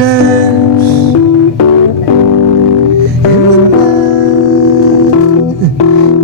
in the night,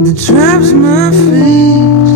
that traps my feet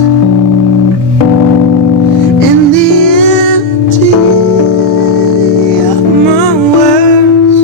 in the empty of my words,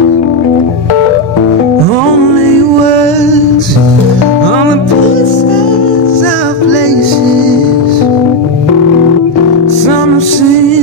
only words, all the pieces of places. Some say.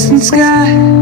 distant sky.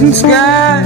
And sky.